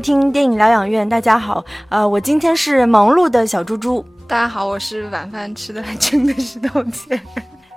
听电影疗养院。大家好，呃，我今天是忙碌的小猪猪。大家好，我是晚饭吃的还撑的石头姐。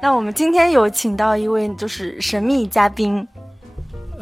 那我们今天有请到一位就是神秘嘉宾。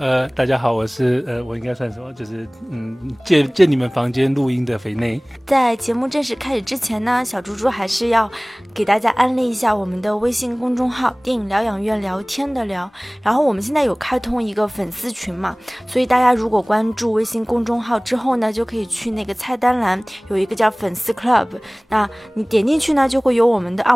呃，大家好，我是呃，我应该算什么？就是嗯，借借你们房间录音的肥内。在节目正式开始之前呢，小猪猪还是要给大家安利一下我们的微信公众号“电影疗养院聊天的聊”。然后我们现在有开通一个粉丝群嘛，所以大家如果关注微信公众号之后呢，就可以去那个菜单栏有一个叫粉丝 club，那你点进去呢，就会有我们的二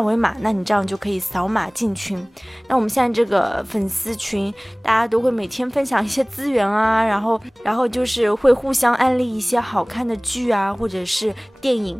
维码，那你这样就可以扫码进群。那我们现在这个粉丝群，大家都会每天分享。讲一些资源啊，然后，然后就是会互相安利一些好看的剧啊，或者是电影。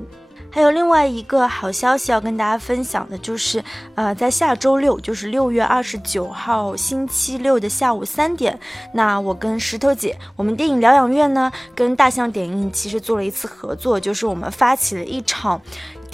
还有另外一个好消息要跟大家分享的，就是呃，在下周六，就是六月二十九号星期六的下午三点，那我跟石头姐，我们电影疗养院呢，跟大象点映其实做了一次合作，就是我们发起了一场。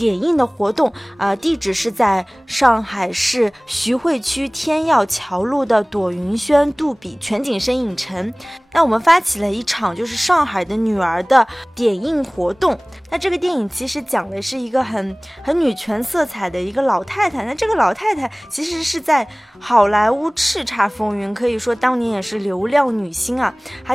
点映的活动啊，地址是在上海市徐汇区天耀桥路的朵云轩杜比全景声影城。那我们发起了一场就是上海的女儿的点映活动。那这个电影其实讲的是一个很很女权色彩的一个老太太。那这个老太太其实是在好莱坞叱咤风云，可以说当年也是流量女星啊。她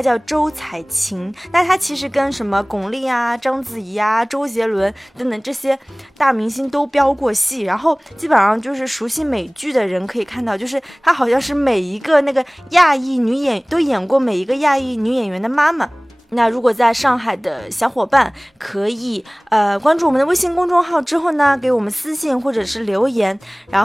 叫周采芹。那她其实跟什么巩俐啊、章子怡啊、周杰伦等等这些大明星都飙过戏。然后基本上就是熟悉美剧的人可以看到，就是她好像是每一个那个亚裔女演都演过每一个亚。裔女演员的妈妈，那如果在上海的小伙伴可以呃关注我们的微信公众号之后呢，给我们私信或者是留言，然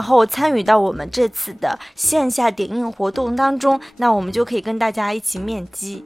后参与到我们这次的线下点映活动当中，那我们就可以跟大家一起面基。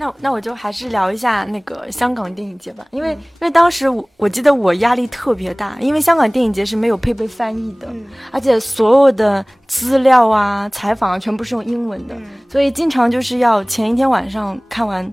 那那我就还是聊一下那个香港电影节吧，因为因为当时我我记得我压力特别大，因为香港电影节是没有配备翻译的，而且所有的资料啊、采访啊全部是用英文的，所以经常就是要前一天晚上看完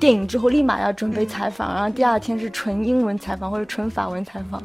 电影之后，立马要准备采访，然后第二天是纯英文采访或者纯法文采访。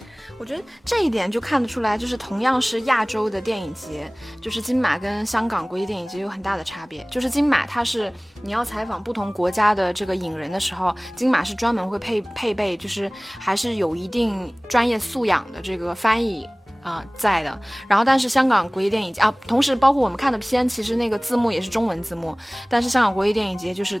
我觉得这一点就看得出来，就是同样是亚洲的电影节，就是金马跟香港国际电影节有很大的差别。就是金马它是你要采访不同国家的这个影人的时候，金马是专门会配配备，就是还是有一定专业素养的这个翻译。啊，在的。然后，但是香港国际电影节啊，同时包括我们看的片，其实那个字幕也是中文字幕。但是香港国际电影节就是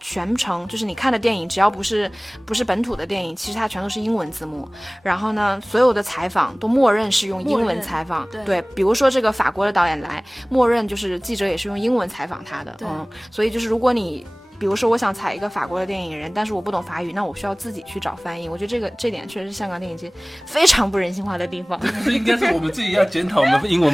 全程，就是你看的电影，只要不是不是本土的电影，其实它全都是英文字幕。然后呢，所有的采访都默认是用英文采访。对，比如说这个法国的导演来，默认就是记者也是用英文采访他的。嗯，所以就是如果你。比如说，我想采一个法国的电影人，但是我不懂法语，那我需要自己去找翻译。我觉得这个这点确实是香港电影界非常不人性化的地方。不应该是我们自己要检讨我们英文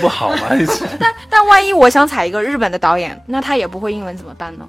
不好吗？但但万一我想采一个日本的导演，那他也不会英文怎么办呢？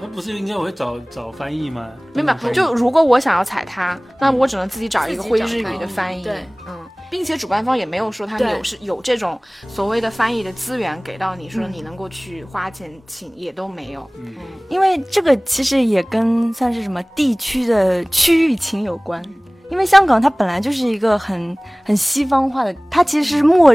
那不是应该我会找找翻译吗？没有，就如果我想要踩他，那我只能自己找一个会日语的翻译。对，嗯。并且主办方也没有说他有是有这种所谓的翻译的资源给到你，说你能够去花钱请，也都没有。嗯，因为这个其实也跟算是什么地区的区域情有关。因为香港它本来就是一个很很西方化的，它其实是默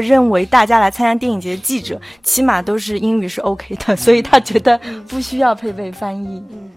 认为大家来参加电影节的记者起码都是英语是 OK 的，所以他觉得不需要配备翻译。嗯，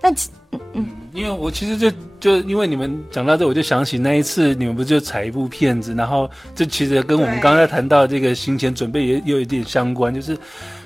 那其。嗯，因为我其实就就因为你们讲到这，我就想起那一次你们不就采一部片子，然后这其实跟我们刚才谈到这个行前准备也有一点相关，就是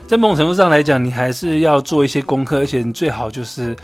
在某种程度上来讲，你还是要做一些功课，而且你最好就是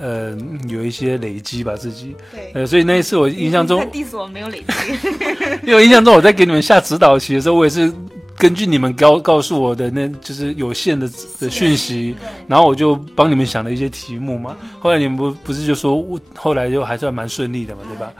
呃有一些累积吧自己。对，呃，所以那一次我印象中，第四我没有累积，因为我印象中我在给你们下指导棋的时候，我也是。根据你们告告诉我的那就是有限的的讯息，然后我就帮你们想了一些题目嘛。后来你们不不是就说我后来就还算蛮顺利的嘛，对吧？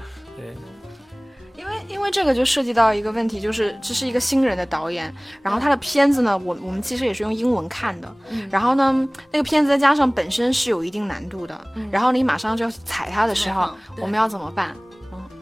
对。因为这个就涉及到一个问题，就是这是一个新人的导演，然后他的片子呢，我我们其实也是用英文看的，然后呢，那个片子再加上本身是有一定难度的，然后你马上就要踩他的时候，我们要怎么办？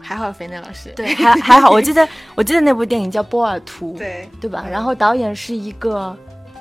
还好肥内老师，对，还 还好。我记得我记得那部电影叫《波尔图》，对对吧？然后导演是一个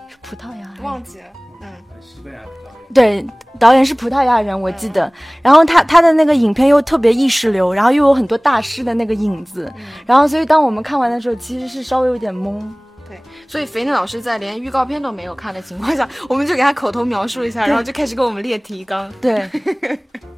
是葡萄牙，忘记了，嗯，西班牙导演。对，导演是葡萄牙人，我记得。然后他他的那个影片又特别意识流，然后又有很多大师的那个影子，然后所以当我们看完的时候，其实是稍微有点懵。对，所以肥嫩老师在连预告片都没有看的情况下，我们就给他口头描述一下，然后就开始给我们列提纲。对。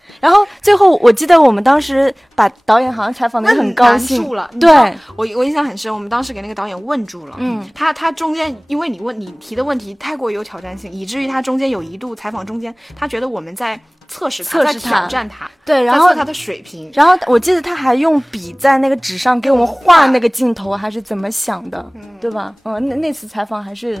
然后最后，我记得我们当时把导演好像采访的很高兴住了。对，我我印象很深，我们当时给那个导演问住了。嗯，他他中间因为你问你提的问题太过于有挑战性，以至于他中间有一度采访中间，他觉得我们在测试测试挑战他。对，然后他的水平。然后我记得他还用笔在那个纸上给我们画那个镜头，还是怎么想的，对吧？嗯，那那次采访还是。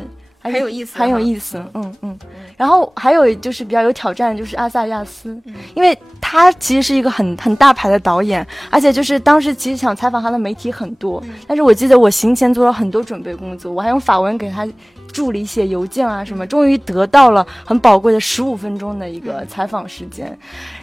很有意思，很有意思，嗯嗯。然后还有就是比较有挑战的，就是阿萨亚斯，因为他其实是一个很很大牌的导演，而且就是当时其实想采访他的媒体很多，但是我记得我行前做了很多准备工作，我还用法文给他助理写邮件啊什么，终于得到了很宝贵的十五分钟的一个采访时间，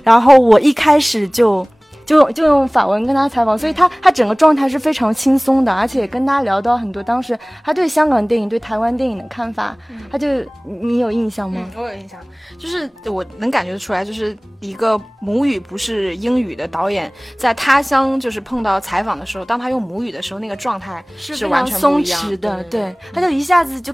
然后我一开始就。就就用法文跟他采访，所以他他整个状态是非常轻松的，而且跟他聊到很多当时他对香港电影、对台湾电影的看法，他就你有印象吗？我有印象，就是我能感觉得出来，就是一个母语不是英语的导演，在他乡就是碰到采访的时候，当他用母语的时候，那个状态是完全松弛的，对，他就一下子就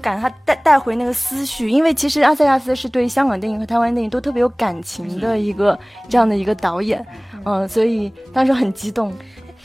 感觉他带带回那个思绪，因为其实阿塞亚斯是对香港电影和台湾电影都特别有感情的一个这样的一个导演。嗯，所以当时很激动。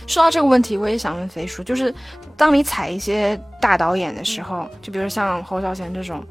说到这个问题，我也想问肥叔，就是当你采一些大导演的时候，就比如像侯孝贤这种，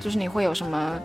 就是你会有什么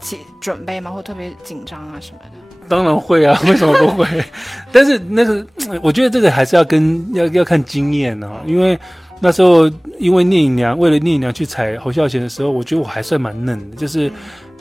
起准备吗？或特别紧张啊什么的？当然会啊，为什么不会？但是那个，我觉得这个还是要跟要要看经验啊。因为那时候因为聂隐娘为了聂隐娘去踩侯孝贤的时候，我觉得我还算蛮嫩的，就是。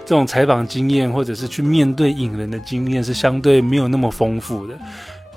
这种采访经验，或者是去面对影人的经验，是相对没有那么丰富的。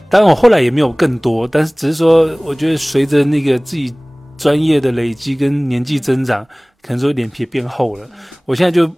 当然，我后来也没有更多，但是只是说，我觉得随着那个自己专业的累积跟年纪增长，可能说脸皮变厚了。我现在就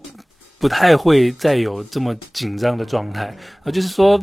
不太会再有这么紧张的状态啊，就是说，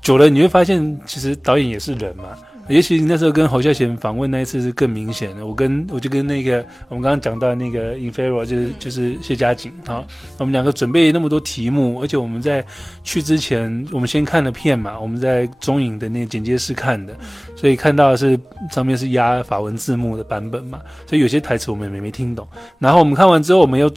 久了你会发现，其实导演也是人嘛。也许你那时候跟侯孝贤访问那一次是更明显的。我跟我就跟那个我们刚刚讲到那个 Infero 就是就是谢家锦啊，我们两个准备那么多题目，而且我们在去之前，我们先看了片嘛，我们在中影的那个剪接室看的，所以看到是上面是压法文字幕的版本嘛，所以有些台词我们也没没听懂。然后我们看完之后，我们又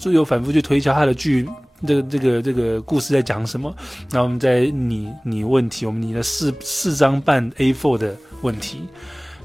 又反复去推敲他的剧。这个这个这个故事在讲什么？然后我们在拟拟问题，我们拟了四四张半 A4 的问题，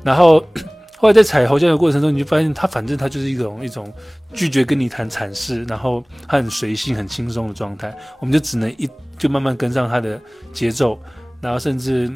然后 后来在采侯先的过程中，你就发现他反正他就是一种一种拒绝跟你谈阐释，然后他很随性很轻松的状态，我们就只能一就慢慢跟上他的节奏，然后甚至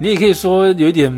你也可以说有一点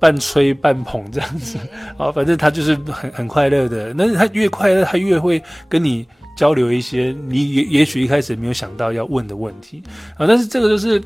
半吹半捧这样子。啊，反正他就是很很快乐的，但是他越快乐，他越会跟你。交流一些你也也许一开始没有想到要问的问题。啊，但是这个就是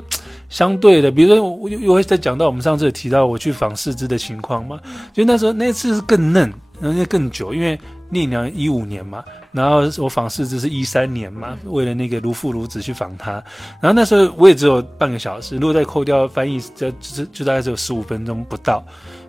相对的，比如说我又会再讲到我们上次提到我去访四肢的情况嘛，就那时候那次是更嫩，而且更久，因为聂娘一五年嘛，然后我访四肢是一三年嘛，为了那个如父如子去访他，然后那时候我也只有半个小时，如果再扣掉翻译，就就就大概只有十五分钟不到，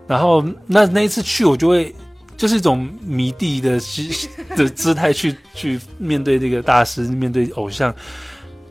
然后那那一次去我就会。就是一种迷弟的姿的姿态去去面对这个大师，面对偶像，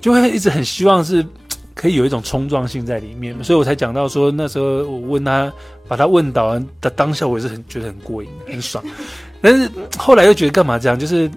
就会一直很希望是可以有一种冲撞性在里面，所以我才讲到说那时候我问他，把他问倒的当下，我也是很觉得很过瘾，很爽。但是后来又觉得干嘛这样？就是，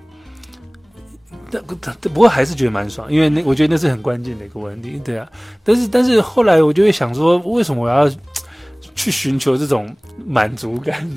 但不过还是觉得蛮爽，因为那我觉得那是很关键的一个问题，对啊。但是但是后来我就会想说，为什么我要去寻求这种满足感？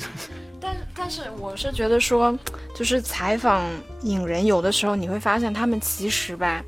我是觉得说，就是采访影人，有的时候你会发现他们其实吧，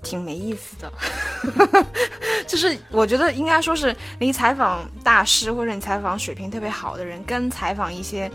挺没意思的。就是我觉得应该说是，你采访大师或者你采访水平特别好的人，跟采访一些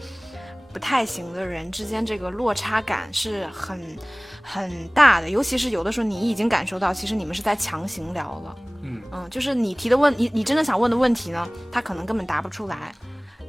不太行的人之间，这个落差感是很很大的。尤其是有的时候，你已经感受到，其实你们是在强行聊了。嗯嗯，就是你提的问，你你真的想问的问题呢，他可能根本答不出来。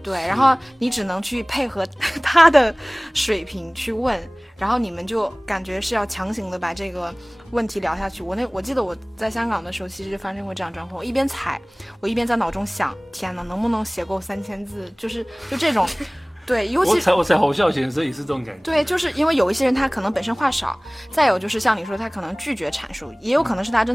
对，然后你只能去配合 他的水平去问，然后你们就感觉是要强行的把这个问题聊下去。我那我记得我在香港的时候，其实就发生过这样状况。我一边踩，我一边在脑中想：天哪，能不能写够三千字？就是就这种，对，尤其我踩我踩侯孝贤，所以也是这种感觉。对，就是因为有一些人他可能本身话少，再有就是像你说，他可能拒绝阐述，也有可能是他真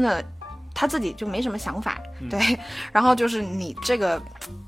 的。他自己就没什么想法，嗯对，然后就是你这个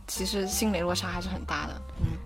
其实心理落差还是很大的。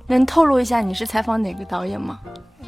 能透露一下你是采访哪个导演吗？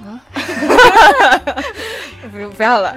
啊 不不要了，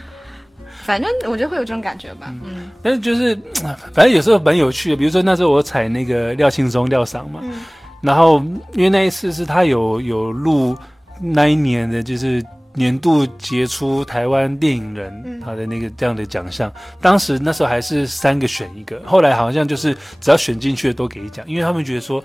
反正我觉得会有这种感觉吧。嗯但是就是，反正有时候蛮有趣的。比如说那时候我采那个廖庆松廖赏嘛，嗯然后因为那一次是他有有录那一年的就是年度杰出台湾电影人嗯他的那个这样的奖项。当时那时候还是三个选一个，后来好像就是只要选进去的都给奖，因为他们觉得说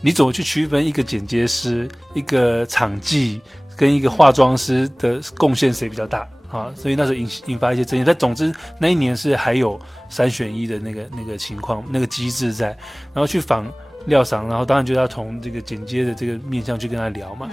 你怎么去区分一个剪接师、一个场记跟一个化妆师的贡献谁比较大？啊，所以那时候引引发一些争议。但总之那一年是还有三选一的那个那个情况，那个机制在，然后去访廖赏，然后当然就要从这个剪接的这个面向去跟他聊嘛。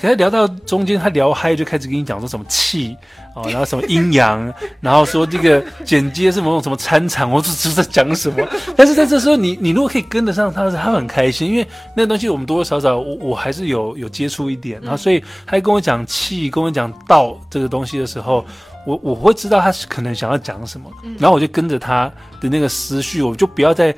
可是聊到中间，他聊嗨就开始跟你讲说什么气哦，然后什么阴阳，然后说这个剪接是某种什么参禅，我这是在讲什么？但是在这时候，你你如果可以跟得上他，他很开心，因为那个东西我们多多少少我我还是有有接触一点，然后所以他跟我讲气，跟我讲道这个东西的时候。我我会知道他是可能想要讲什么，然后我就跟着他的那个思绪，我就不要再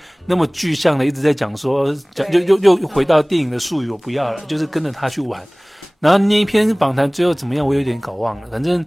那么具象的一直在讲说讲，又又又回到电影的术语，我不要了，就是跟着他去玩。然后那一篇访谈最后怎么样，我有点搞忘了。反正，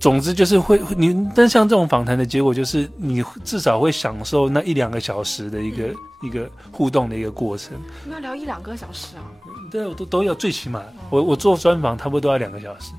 总之就是会你，但像这种访谈的结果，就是你至少会享受那一两个小时的一个、一个互动的一个过程。要聊一两个小时啊。对，我都都要最起码，我我做专访差不多都要两个小时。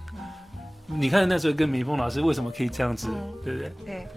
你看那时候跟梅峰老师为什么可以这样子，嗯对不对？对，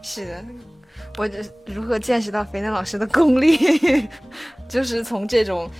是的，我如何见识到肥嫩老师的功力，就是从这种，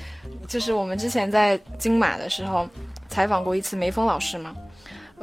就是我们之前在金马的时候采访过一次梅峰老师嘛。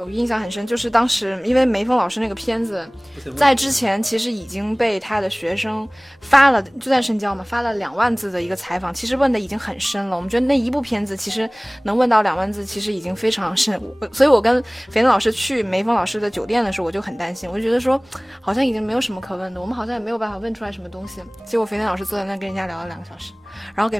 我印象很深，就是当时因为梅峰老师那个片子，在之前其实已经被他的学生发了，就在深交嘛，发了两万字的一个采访，其实问的已经很深了。我们觉得那一部片子其实能问到两万字，其实已经非常深。所以，我跟肥嫩老师去梅峰老师的酒店的时候，我就很担心，我就觉得说，好像已经没有什么可问的，我们好像也没有办法问出来什么东西。结果肥嫩老师坐在那跟人家聊了两个小时，然后给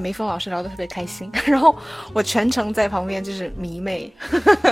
梅峰老师聊得特别开心，然后我全程在旁边就是迷妹，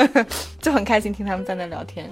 就很开心听他们在那聊天。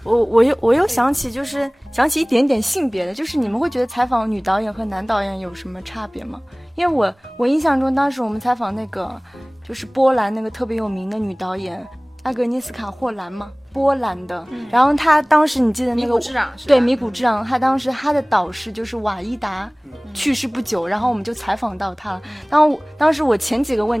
我我又我又想起，就是想起一点点性别的，就是你们会觉得采访女导演和男导演有什么差别吗？因为我我印象中，当时我们采访那个就是波兰那个特别有名的女导演阿格尼斯卡·霍兰嘛，波兰的。然后他当时你记得那个对米谷之长，他当时他的导师就是瓦伊达去世不久，然后我们就采访到他了。当当时我前几个问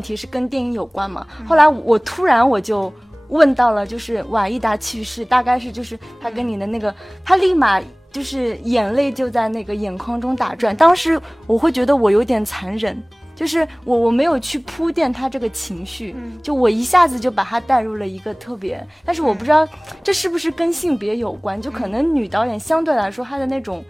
题是跟电影有关嘛，后来我突然我就问到了，就是瓦伊达去世，大概是就是他跟你的那个，他立马就是眼泪就在那个眼眶中打转。当时我会觉得我有点残忍。就是我我没有去铺垫他这个情绪，就我一下子就把他带入了一个特别，但是我不知道这是不是跟性别有关，就可能女导演相对来说她的那种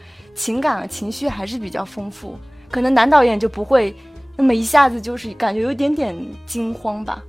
情感啊情绪还是比较丰富，可能男导演就不会那么一下子就是感觉有点点惊慌吧。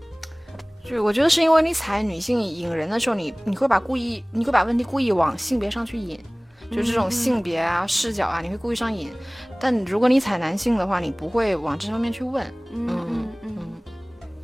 就我觉得是因为你踩女性引人的时候，你你会把故意你会把问题故意往性别上去引，就这种性别啊、视角啊，你会故意上引。但如果你采男性的话，你不会往这方面去问。嗯嗯嗯，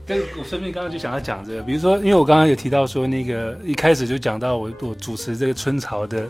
但我顺便刚刚就想要讲这个，比如说，因为我刚刚有提到说，那个一开始就讲到我我主持这个春潮的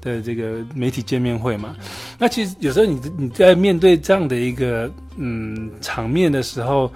的这个媒体见面会嘛，那其实有时候你你在面对这样的一个嗯场面的时候，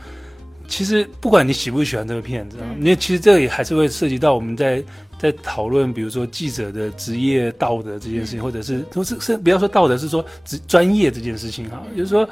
其实不管你喜不喜欢这个片子，啊，因为其实这个也还是会涉及到我们在在讨论，比如说记者的职业道德这件事情，或者是都是是不要说道德，是说职专业这件事情哈，就是说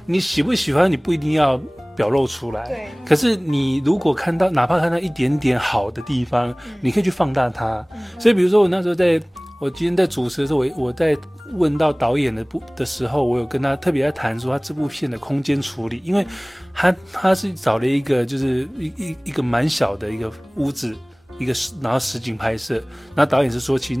你喜不喜欢，你不一定要表露出来，对。可是你如果看到哪怕看到一点点好的地方，你可以去放大它。所以比如说我那时候在，我今天在主持的时候，我我在问到导演的部的时候，我有跟他特别在谈说他这部片的空间处理，因为他他是找了一个就是一一一个蛮小的一个屋子。一个然后实景拍摄，那导演是说，其实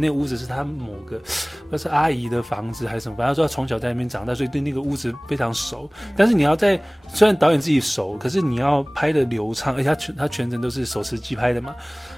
那屋子是他某个，那是阿姨的房子还是什么，反正说他从小在那边长大，所以对那个屋子非常熟。但是你要在，虽然导演自己熟，可是你要拍的流畅，而且他全他全程都是手持机拍的嘛，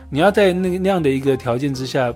你要在那个那样的一个条件之下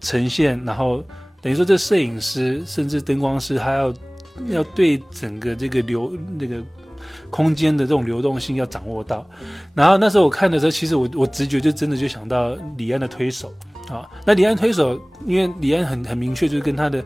呈现，然后等于说这摄影师甚至灯光师，他要要对整个这个流那个空间的这种流动性要掌握到。然后那时候我看的时候，其实我我直觉就真的就想到李安的推手啊。那李安推手，因为李安很很明确，就是跟他的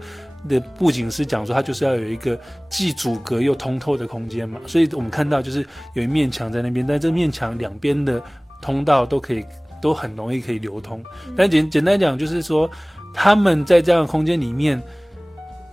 的布景师讲说，他就是要有一个既阻隔又通透的空间嘛。所以我们看到就是有一面墙在那边，但这面墙两边的通道都可以都很容易可以流通。但简简单讲就是说，他们在这样的空间里面。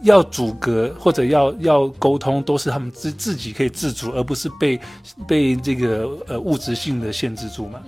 要阻隔或者要要沟通，都是他们自自己可以自主，而不是被被这个呃物质性的限制住嘛。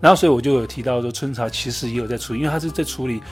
然后，所以我就有提到说，春潮其实也有在处理，因为他是在处理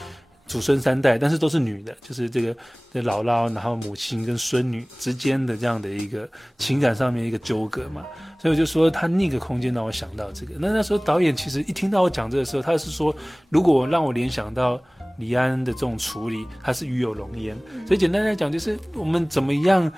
祖孙三代，但是都是女的，就是这个的姥姥，然后母亲跟孙女之间的这样的一个情感上面一个纠葛嘛。所以我就说，他那个空间让我想到这个。那那时候导演其实一听到我讲这个时候，他是说，如果让我联想到。李安的这种处理，他是与有容焉，所以简单来讲，就是我们怎么样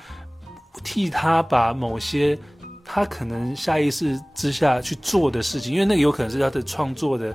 替他把某些他可能下意识之下去做的事情，因为那个有可能是他的创作的，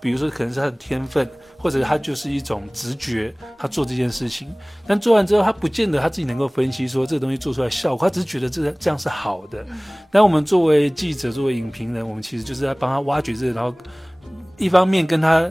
比如说可能是他的天分，或者他就是一种直觉，他做这件事情，但做完之后，他不见得他自己能够分析说这个东西做出来效果，他只是觉得这这样是好的。但我们作为记者，作为影评人，我们其实就是在帮他挖掘这个，然后一方面跟他。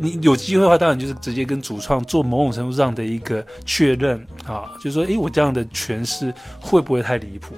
你有机会的话，当然就是直接跟主创做某种程度上的一个确认啊，就是说，诶，我这样的诠释会不会太离谱？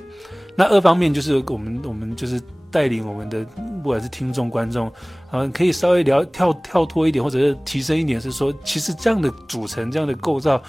那二方面就是我们我们就是带领我们的不管是听众观众啊，可以稍微聊跳跳脱一点，或者是提升一点，是说其实这样的组成、这样的构造，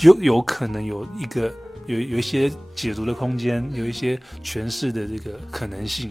有有可能有一个有有一些解读的空间，有一些诠释的这个可能性。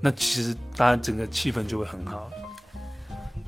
那其实当然整个气氛就会很好。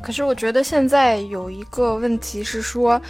可是我觉得现在有一个问题是说，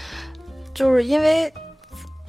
就是因为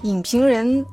影评人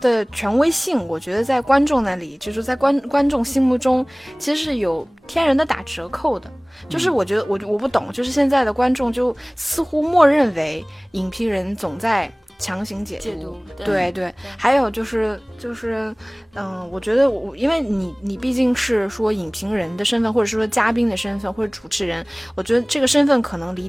的权威性，我觉得在观众那里，就是在观观众心目中，其实是有天然的打折扣的。就是我觉得我我不懂，就是现在的观众就似乎默认为影评人总在。强行解读，对对，还有就是就是，嗯，我觉得我因为你你毕竟是说影评人的身份，或者说嘉宾的身份，或者主持人，我觉得这个身份可能离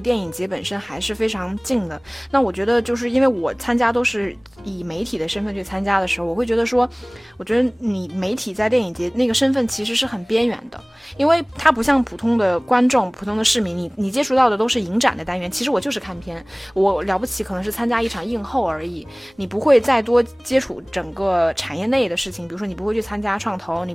电影节本身还是非常近的。那我觉得就是因为我参加都是以媒体的身份去参加的时候，我会觉得说，我觉得你媒体在电影节那个身份其实是很边缘的，因为它不像普通的观众、普通的市民，你你接触到的都是影展的单元。其实我就是看片，我了不起可能是参加一场映后。而已，你不会再多接触整个产业内的事情，比如说你不会去参加创投，你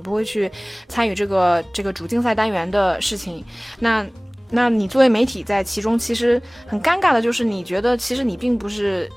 不会去参与这个这个主竞赛单元的事情。那，那你作为媒体在其中，其实很尴尬的就是你觉得其实你并不是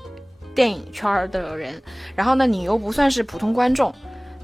电影圈的人，然后呢，你又不算是普通观众，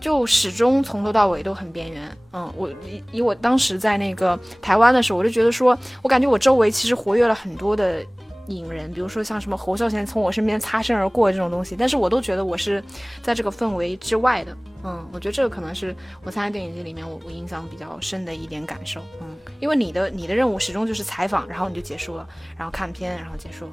就始终从头到尾都很边缘。嗯，我以以我当时在那个台湾的时候，我就觉得说，我感觉我周围其实活跃了很多的。引人，比如说像什么侯孝贤从我身边擦身而过这种东西，但是我都觉得我是在这个氛围之外的。嗯，我觉得这个可能是我参加电影节里面我我印象比较深的一点感受。嗯，因为你的你的任务始终就是采访，然后你就结束了，然后看片，然后结束了。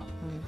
嗯。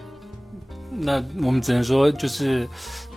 那我们只能说，就是，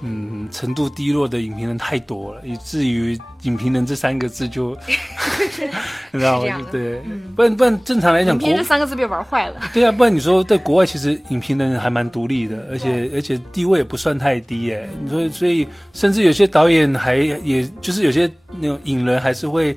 嗯，程度低落的影评人太多了，以至于“影评人”这三个字就，你知道吗？对，不然不然，正常来讲，影评这三个字被玩坏了。对啊，不然你说在国外，其实影评人还蛮独立的，而且而且地位也不算太低诶。你说，所以甚至有些导演还，也就是有些那种影人还是会，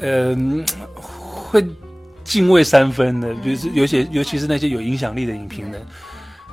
呃，会敬畏三分的，比如说有些，尤其是那些有影响力的影评人。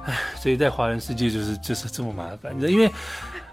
唉，所以在华人世界就是就是这么麻烦，因为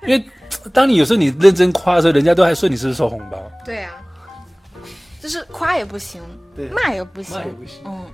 因为当你有时候你认真夸的时候，人家都还说你是收红包。对啊，就是夸也不行，骂也不行，嗯，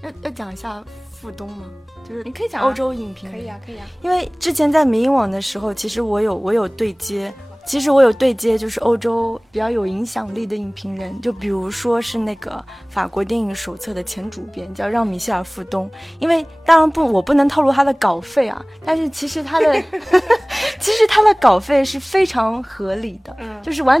要要讲一下付东吗？就是你可以讲欧洲影评，可以啊，可以啊。因为之前在民影网的时候，其实我有我有对接。其实我有对接，就是欧洲比较有影响力的影评人，就比如说是那个法国电影手册的前主编，叫让米歇尔·富东。因为当然不，我不能透露他的稿费啊，但是其实他的，其实他的稿费是非常合理的，就是完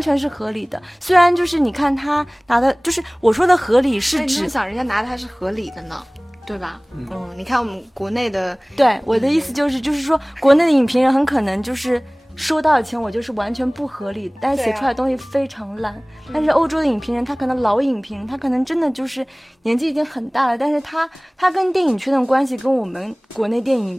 全是合理的。虽然就是你看他拿的，就是我说的合理是指想人家拿的还是合理的呢，对吧？嗯，你看我们国内的，对我的意思就是，就是说国内的影评人很可能就是。收到的钱我就是完全不合理，但是写出来的东西非常烂。但是欧洲的影评人，他可能老影评，他可能真的就是年纪已经很大了，但是他他跟电影圈的关系跟我们国内电影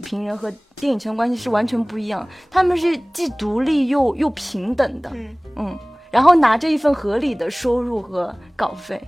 评人和电影圈关系是完全不一样。他们是既独立又又平等的，嗯，然后拿着一份合理的收入和稿费，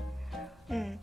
嗯。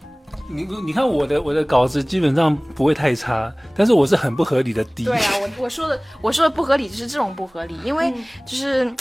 你你看我的我的稿子基本上不会太差，但是我是很不合理的低。对啊，我我说的我说的不合理就是这种不合理，因为就是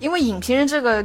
因为影评人这个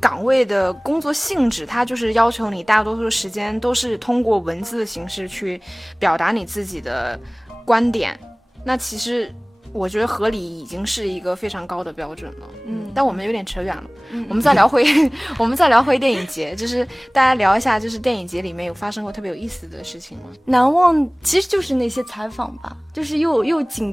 岗位的工作性质，它就是要求你大多数时间都是通过文字的形式去表达你自己的观点。那其实我觉得合理已经是一个非常高的标准了。嗯，但我们有点扯远了。嗯我们再聊回 我们再聊回电影节，就是大家聊一下，就是电影节里面有发生过特别有意思的事情吗？难忘其实就是那些采访吧，就是又又紧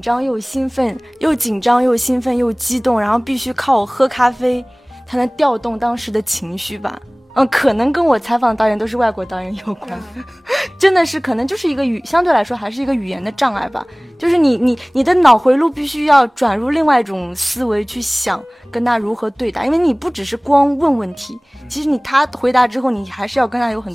张又兴奋，又紧张又兴奋又激动，然后必须靠喝咖啡才能调动当时的情绪吧。嗯，可能跟我采访的导演都是外国导演有关，真的是可能就是一个语，相对来说还是一个语言的障碍吧。就是你你你的脑回路必须要转入另外一种思维去想跟他如何对答，因为你不只是光问问题，其实你他回答之后，你还是要跟他有很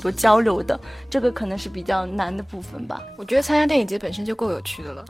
多交流的，这个可能是比较难的部分吧。我觉得参加电影节本身就够有趣的了，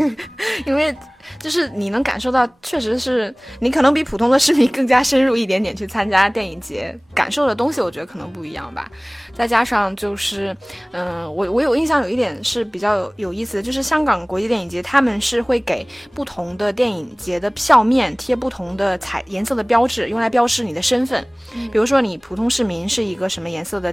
因为就是你能感受到，确实是你可能比普通的市民更加深入一点点去参加电影节，感受的东西我觉得可能不一样吧。再加上就是，嗯、我我有印象有一点是比较有有意思的，就是香港国际电影节他们是会给不同的电影节的票面贴不同的彩颜色的标志，用来标示你的身份。比如说你普通市民是一个什么颜色的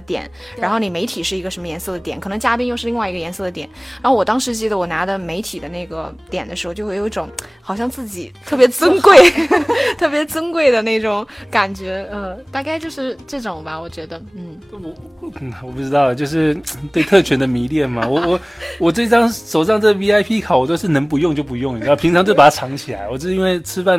点，然后你媒体是一个什么颜色的点，可能嘉宾又是另外一个颜色的点。然后我当时记得我拿的媒体的那个点的时候，就会有一种好像自己特别尊贵、特别尊贵的那种感觉。呃，大概就是这种吧，我觉得，嗯，我嗯我不知道，就是对特权的迷恋嘛。我我 我这张手上这 VIP 卡，我都是能不用就不用，你知道，平常就把它藏起来。我是因为吃饭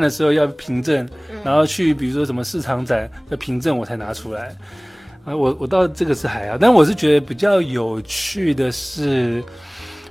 的时候要凭证，然后去比如说什么市场展要凭证，我才拿出来。啊，我我到这个是还好，但我是觉得比较有趣的是，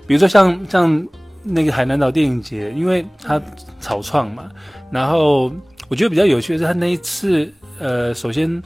比如说像像那个海南岛电影节，因为它草创嘛，然后我觉得比较有趣的是，它那一次呃，首先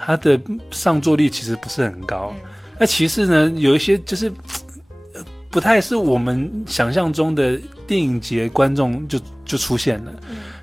它的上座率其实不是很高，那其次呢，有一些就是。呃不太是我们想象中的电影节观众就就出现了，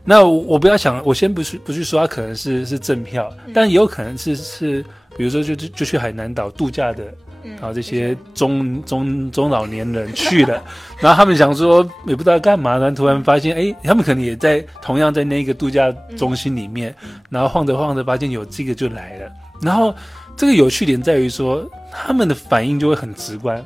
那我我不要想，我先不去不去说它可能是是正票，但也有可能是是，比如说就就就去海南岛度假的，然后这些中中中老年人去了，然后他们想说也不知道干嘛，然后突然发现，哎，他们可能也在同样在那个度假中心里面，然后晃着晃着发现有这个就来了，然后这个有趣点在于说他们的反应就会很直观，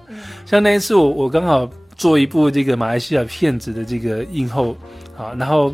像那一次我我刚好做一部这个马来西亚片子的这个映后啊，然后。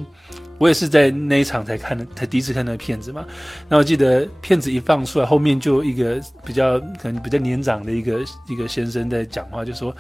我也是在那一场才看的，才第一次看那个片子嘛。然后我记得片子一放出来，后面就一个比较可能比较年长的一个一个先生在讲话，就说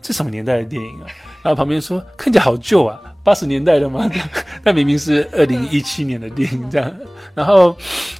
这什么年代的电影啊？然后旁边说看起来好旧啊，八十年代的吗？那明明是二零一七年的电影这样。然后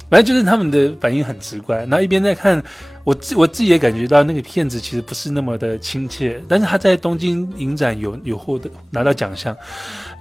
反正就是他们的反应很直观，然后一边在看，我自我自己也感觉到那个片子其实不是那么的亲切，但是他在东京影展有有获得拿到奖项，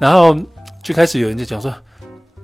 然后。就开始有人就讲说，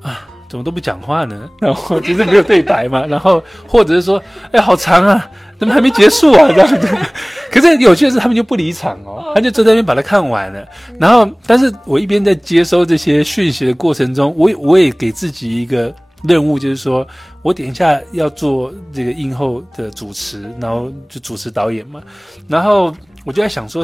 啊，怎么都不讲话呢？然后就是没有对白嘛，然后或者是说，哎，好长啊，怎么还没结束啊？这样子。可是有趣的是，他们就不离场哦，他就坐在那边把它看完了。然后，但是我一边在接收这些讯息的过程中，我也我也给自己一个任务，就是说我等一下要做这个映后的主持，然后就主持导演嘛。然后我就在想说，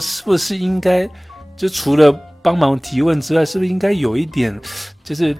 是不是应该就除了帮忙提问之外，是不是应该有一点，就是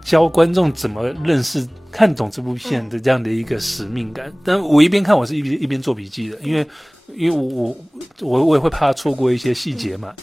教观众怎么认识、看懂这部片的这样的一个使命感？但我一边看，我是一边一边做笔记的，因为因为我我我我也会怕错过一些细节嘛。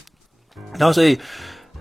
然后所以，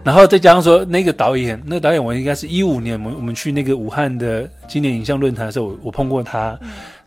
然后再加上说那个导演，那个导演我应该是一五年，我们我们去那个武汉的今年影像论坛的时候，我我碰过他。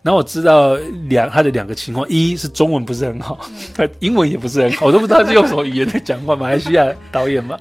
然后我知道两他的两个情况，一是中文不是很好，英文也不是很好，我都不知道是用什么语言在讲话。马来西亚导演嘛。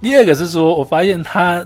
第二个是说，我发现他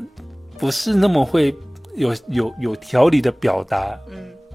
不是那么会有有有条理的表达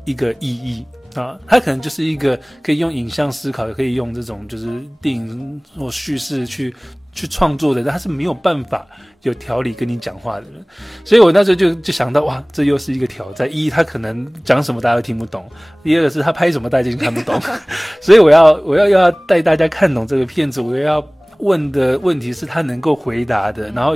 一个意义啊，他可能就是一个可以用影像思考，也可以用这种就是电影或叙事去去创作的，但他是没有办法有条理跟你讲话的人。所以我那时候就就想到，哇，这又是一个挑战。一，他可能讲什么大家都听不懂；第二个是他拍什么大家就看不懂。所以我要我要要带大家看懂这个片子，我要问的问题是他能够回答的，然后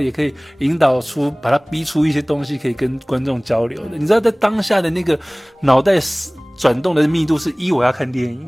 也可以引导出把他逼出一些东西可以跟观众交流的。你知道，在当下的那个脑袋转动的密度是一，我要看电影；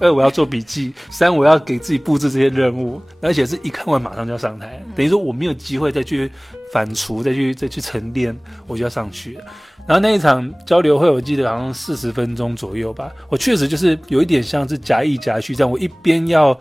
二，我要做笔记；三，我要给自己布置这些任务，而且是一看完马上就要上台，等于说我没有机会再去反刍、再去再去沉淀，我就要上去了。然后那一场交流会，我记得好像四十分钟左右吧。我确实就是有一点像是夹一夹叙这样，我一边要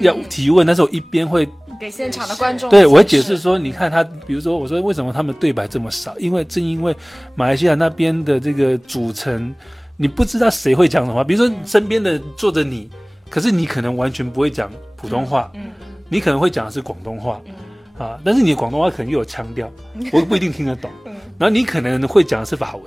要提问，但是我一边会给现场的观众对我会解释说，你看他，比如说我说为什么他们对白这么少？因为正因为马来西亚那边的这个组成。你不知道谁会讲什么话，比如说身边的坐着你，可是你可能完全不会讲普通话，嗯，你可能会讲的是广东话，嗯，啊，但是你的广东话可能又有腔调，我不一定听得懂，嗯，然后你可能会讲的是法文。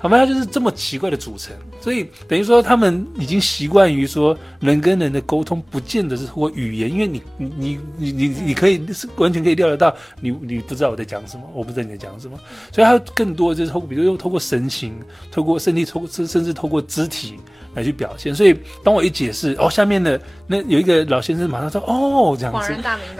好吧，它就是这么奇怪的组成，所以等于说他们已经习惯于说人跟人的沟通，不见得是通过语言，因为你你你你你你可以是完全可以料得到，你你不知道我在讲什么，我不知道你在讲什么，所以它更多就是透，比如用透过神情，透过身体，透过甚甚至透过肢体来去表现。所以当我一解释，哦，下面的那有一个老先生马上说，哦，这样子，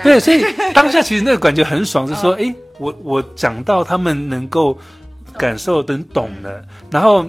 对，所以当下其实那个感觉很爽，是说，哎，我我讲到他们能够。感受等懂了，然后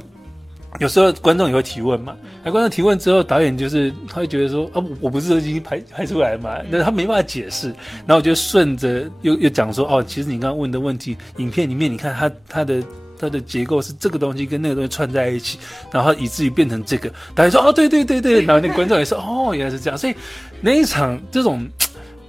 有时候观众也会提问嘛。那观众提问之后，导演就是他会觉得说啊，我不是已经拍拍出来嘛？那他没办法解释。然后我就顺着又又讲说哦，其实你刚刚问的问题，影片里面你看它它的它的结构是这个东西跟那个东西串在一起，然后以至于变成这个。导演说哦，对对对对。然后那观众也说哦，原来是这样。所以那一场这种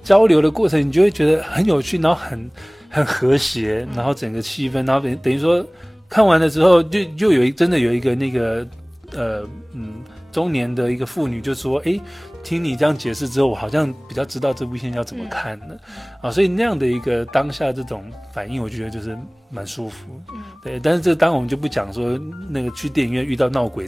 交流的过程，你就会觉得很有趣，然后很。很和谐，然后整个气氛，然后等等于说看完了之后，就就有一真的有一个那个呃嗯中年的一个妇女就说，哎，听你这样解释之后，我好像比较知道这部片要怎么看了啊，所以那样的一个当下这种反应，我觉得就是蛮舒服，对。但是这当然我们就不讲说那个去电影院遇到闹鬼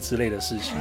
之类的事情。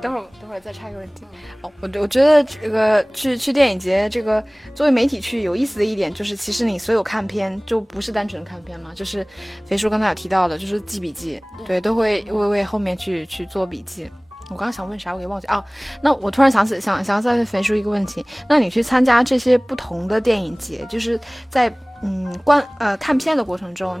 等会儿，等会儿再插一个问题。哦，我我觉得这个去去电影节，这个作为媒体去有意思的一点就是，其实你所有看片就不是单纯的看片嘛，就是肥叔刚才有提到的，就是记笔记，对，都会为为后面去去做笔记。我刚刚想问啥，我给忘记哦。那我突然想起，想想要再问肥叔一个问题，那你去参加这些不同的电影节，就是在嗯观呃看片的过程中，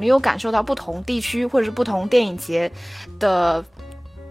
你有感受到不同地区或者是不同电影节的？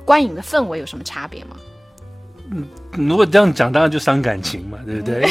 观影的氛围有什么差别吗？嗯，如果这样讲，当然就伤感情嘛，对不对？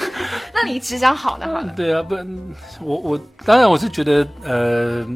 那你只讲好的好的。对啊，不，我我当然我是觉得，呃，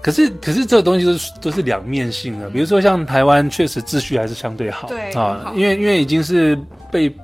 可是可是这个东西都是都是两面性的。比如说像台湾，确实秩序还是相对好，对啊，因为因为已经是被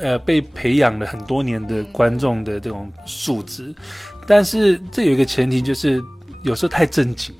呃被培养了很多年的观众的这种素质，但是这有一个前提，就是有时候太正经。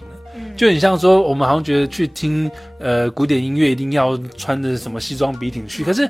就很像说，我们好像觉得去听呃古典音乐一定要穿着什么西装笔挺去，可是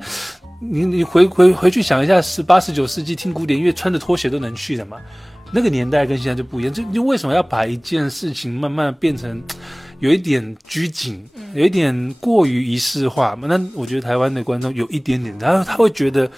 你你回回回去想一下，十八十九世纪听古典音乐穿着拖鞋都能去的嘛？那个年代跟现在就不一样，就就为什么要把一件事情慢慢变成 有一点拘谨，有一点过于仪式化嘛？那我觉得台湾的观众有一点点，然后他会觉得。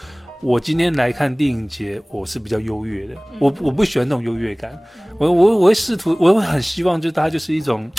我今天来看电影节，我是比较优越的。我我不喜欢那种优越感。我我我会试图，我会很希望，就大家就是一种，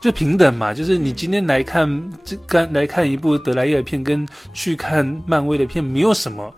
就平等嘛。就是你今天来看这刚来看一部德莱叶的片，跟去看漫威的片，没有什么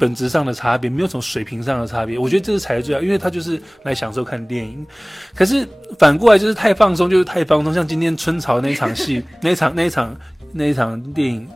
本质上的差别，没有什么水平上的差别。我觉得这是才是最好，因为他就是来享受看电影。可是反过来就是太放松，就是太放松。像今天春潮那一场戏，那一场那一场那一场电影，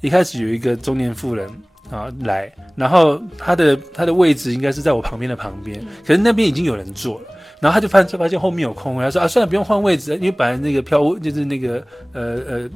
一开始有一个中年妇人。啊，来，然后他的他的位置应该是在我旁边的旁边，可是那边已经有人坐了，然后他就发就发现后面有空位，他说啊，算了，不用换位置，因为本来那个票务就是那个呃呃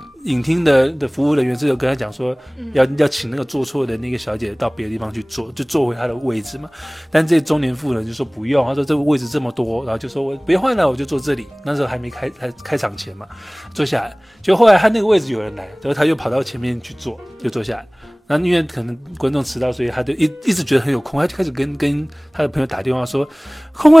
影厅的的服务人员是有跟他讲说，要要请那个坐错的那个小姐到别的地方去坐，就坐回她的位置嘛。但这中年妇人就说不用，他说这个位置这么多，然后就说我别换了，我就坐这里。那时候还没开开开场前嘛，坐下来，就后来他那个位置有人来，然后他又跑到前面去坐，就坐下来。那因为可能观众迟到，所以他就一一直觉得很有空，他就开始跟跟他的朋友打电话说，空位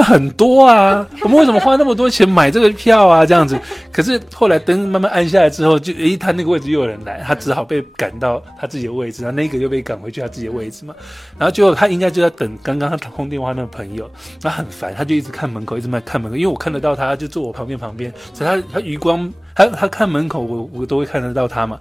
很多啊，我们为什么花那么多钱买这个票啊？这样子。可是后来灯慢慢暗下来之后，就诶，他那个位置又有人来，他只好被赶到他自己的位置，然后那个又被赶回去他自己的位置嘛。然后最后他应该就在等刚刚他打通电话那个朋友，他很烦，他就一直看门口，一直在看门口，因为我看得到他，就坐我旁边旁边，所以他他余光，他他看门口，我我都会看得到他嘛。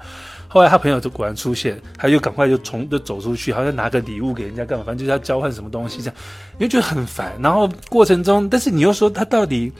后来他朋友就果然出现，他就赶快就从就走出去，好像拿个礼物给人家干嘛，反正就是要交换什么东西这样，你就觉得很烦。然后过程中，但是你又说他到底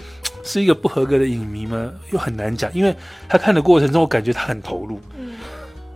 是一个不合格的影迷吗？又很难讲，因为他看的过程中，我感觉他很投入。嗯，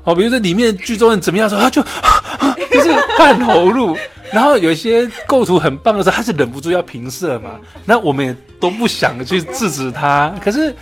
哦，比如说里面剧中人怎么样的时候，他就 就是半投入。然后有些构图很棒的时候，他是忍不住要平射嘛。那我们也都不想去制止他，可是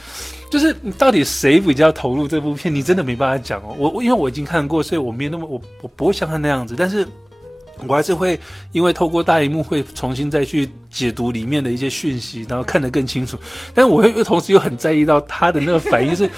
就是到底谁比较投入这部片，你真的没办法讲哦。我我因为我已经看过，所以我没有那么我我不会像他那样子，但是。我还是会因为透过大荧幕会重新再去解读里面的一些讯息，然后看得更清楚。但我会又同时又很在意到他的那个反应，是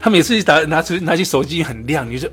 他每次一打拿出拿起手机很亮，你就，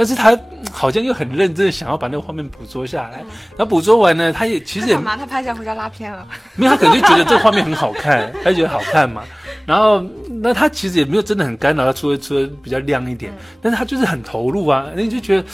但是他好像又很认真的想要把那个画面捕捉下来。然后捕捉完呢，他也其实也嘛，他拍下回家拉片了。没有，他可能就觉得这个画面很好看，他就觉得好看嘛。然后那他其实也没有真的很干扰，他除了除了比较亮一点，但是他就是很投入啊，那你就觉得。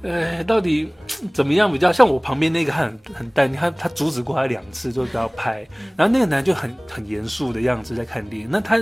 呃，到底怎么样比较像我旁边那个很很淡？定，他他阻止过他两次，就不要拍。然后那个男就很很严肃的样子在看电影，那他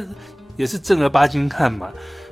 也是正儿八经看嘛。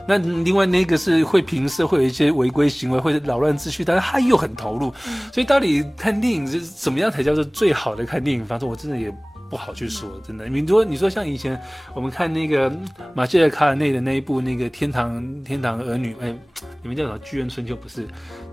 那另外那个是会平时会有一些违规行为，会扰乱秩序，但是他又很投入。所以到底看电影是怎么样才叫做最好的看电影方式？我真的也。不好去说，真的。你说，你说像以前我们看那个马歇尔卡尔内的那一部那个《天堂天堂儿女》，哎，你们叫什么？《剧院春秋》不是，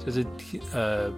就是天呃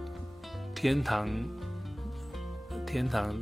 天堂天堂，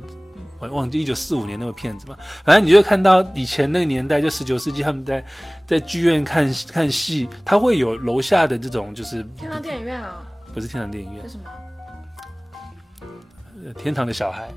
我忘记一九四五年那个片子嘛。反正你就看到以前那个年代，就十九世纪他们在在剧院看看戏，他会有楼下的这种就是天堂电影院啊，不是天堂电影院，是什么？天堂的小孩。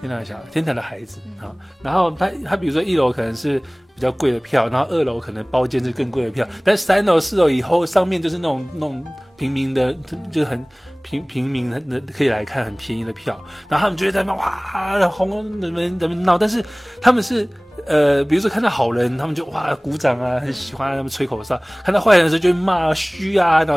天堂的小天堂的孩子啊，然后他他比如说一楼可能是比较贵的票，然后二楼可能包间是更贵的票，但三楼四楼以后上面就是那种那种平民的，就很平平民的可以来看很便宜的票，然后他们就会在那哇轰人们人们闹，但是他们是呃比如说看到好人，他们就哇鼓掌啊，很喜欢他们吹口哨，看到坏人的时候就骂虚啊，然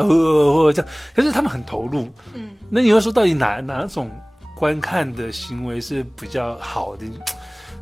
后这样，可是他们很投入，嗯，那你会说到底哪哪种？观看的行为是比较好的，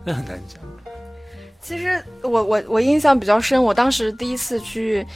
那很难讲。其实我我我印象比较深，我当时第一次去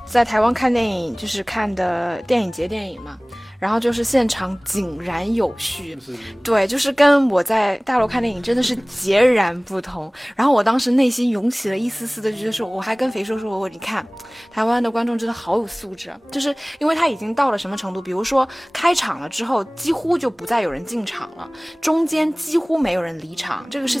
在台湾看电影，就是看的电影节电影嘛。然后就是现场井然有序，对，就是跟我在大陆看电影真的是截然不同。然后我当时内心涌起了一丝丝的，就是我还跟肥叔说：“我你看，台湾的观众真的好有素质，就是因为他已经到了什么程度？比如说开场了之后，几乎就不再有人进场了，中间几乎没有人离场，这个事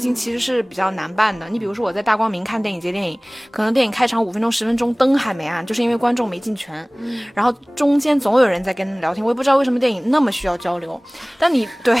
情其实是比较难办的。你比如说我在大光明看电影节电影，可能电影开场五分钟、十分钟灯还没暗，就是因为观众没进全，然后中间总有人在跟聊天，我也不知道。知道为什么电影那么需要交流？但你对，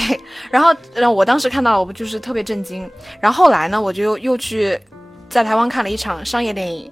然后，然后我当时看到了，我不就是特别震惊。然后后来呢，我就又去在台湾看了一场商业电影，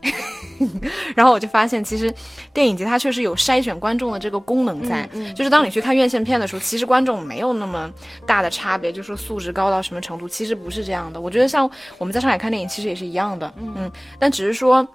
然后我就发现，其实电影节它确实有筛选观众的这个功能在。就是当你去看院线片的时候，其实观众没有那么大的差别，就说素质高到什么程度，其实不是这样的。我觉得像我们在上海看电影，其实也是一样的。嗯，但只是说。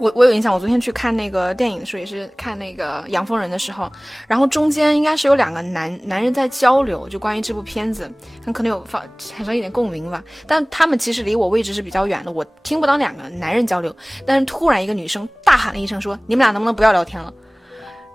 我我有印象，我昨天去看那个电影的时候，也是看那个《养蜂人》的时候，然后中间应该是有两个男男人在交流，就关于这部片子，很可能有发产生一点共鸣吧。但他们其实离我位置是比较远的，我听不到两个男人交流。但是突然一个女生大喊了一声，说：“你们俩能不能不要聊天了？”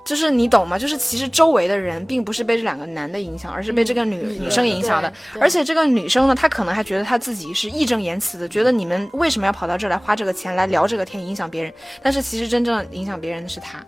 就是你懂吗？就是其实周围的人并不是被这两个男的影响，而是被这个女女生影响的。而且这个女生呢，她可能还觉得她自己是义正言辞的，觉得你们为什么要跑到这儿来花这个钱来聊这个天，影响别人？但是其实真正影响别人的是她。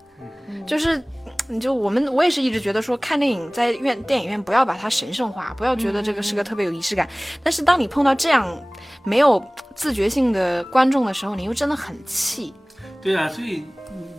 就是，你就我们我也是一直觉得说看电影在院电影院不要把它神圣化，不要觉得这个是个特别有仪式感。但是当你碰到这样没有自觉性的观众的时候，你又真的很气。对啊，所以。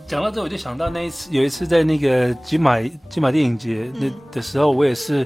讲到这，我就想到那一次，有一次在那个金马金马电影节那的时候，我也是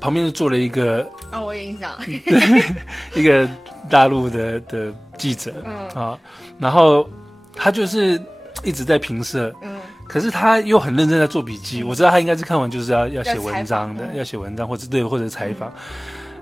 旁边就坐了一个啊，我有印象，一个大陆的的记者啊，然后他就是一直在评测，嗯，可是他又很认真在做笔记，我知道他应该是看完就是要要写文章的，要写文章或者对或者采访，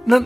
那。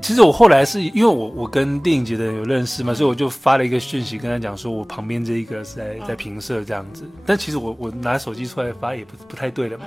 其实我后来是因为我我跟电影节的人有认识嘛，所以我就发了一个讯息跟他讲说，我旁边这一个是在在评社这样子。但其实我我拿手机出来发也不不太对了嘛。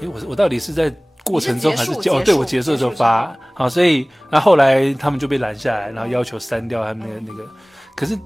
哎，我我到底是在过程中还是哦？对我结束的时候发好，所以那后后来他们就被拦下来，然后要求删掉他们那个那个。可是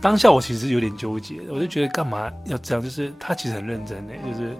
当下我其实有点纠结，我就觉得干嘛要这样？就是他其实很认真的，就是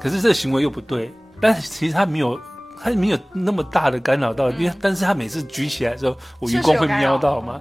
可是这个行为又不对，但其实他没有。它没有那么大的干扰到，因为但是他每次举起来的时候，我余光会瞄到嘛。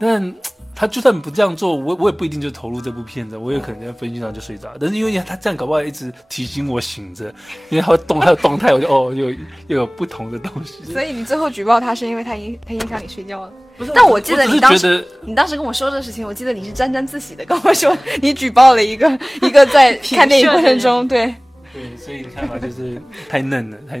但他就算不这样做，我我也不一定就投入这部片子，我也可能在飞机上就睡着。但是因为他这样搞不好一直提醒我醒着，因为他会动，他有动态，我就 哦，又又有不同的东西。所以你最后举报他是因为他影他影响你睡觉了。不是但我记得你当时你当时跟我说这事情，我记得你是沾沾自喜的跟我说，你举报了一个一个在 看电影过程中，对，对，所以你看法就是 太嫩了，太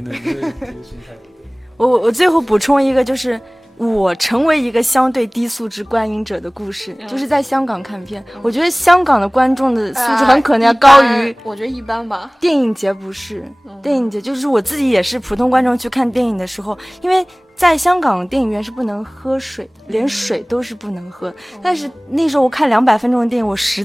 嫩了，这个这个心态不对。我我我最后补充一个，就是我成为一个相对低素质观影者的故事，就是在香港看片。我觉得香港的观众的素质很可能要高于我觉得一般吧。电影节，不是电影节，就是我自己也是普通观众去看电影的时候，因为。在香港电影院是不能喝水，连水都是不能喝。但是那时候我看两百分钟的电影，我实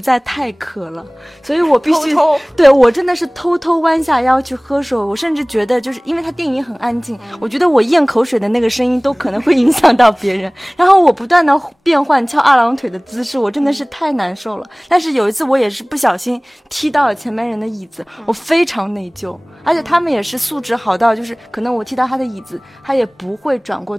在太渴了，所以我必须偷偷对我真的是偷偷弯下腰去喝水。我甚至觉得，就是因为它电影很安静，我觉得我咽口水的那个声音都可能会影响到别人。然后我不断的变换翘二郎腿的姿势，我真的是太难受了。但是有一次我也是不小心踢到了前面人的椅子，我非常内疚。而且他们也是素质好到，就是可能我踢到他的椅子，他也不会转过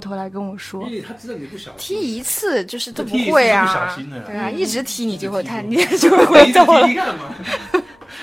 头来跟我说。因为他知道你不小心，踢一次就是都不会啊，不小心了对啊，一直踢你就会太你就会动了。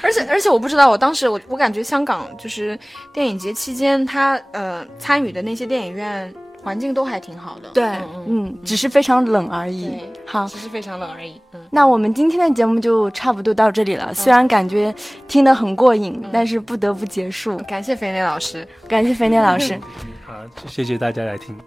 而且而且我不知道，我当时我我感觉香港就是电影节期间，他呃参与的那些电影院环境都还挺好的。对，嗯只是非常冷而已。好，只是非常冷而已。嗯，那我们今天的节目就差不多到这里了。虽然感觉听得很过瘾，但是不得不结束。感谢肥内老师，感谢肥内老师，好，谢谢大家来听。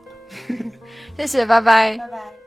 谢谢，拜拜。拜拜。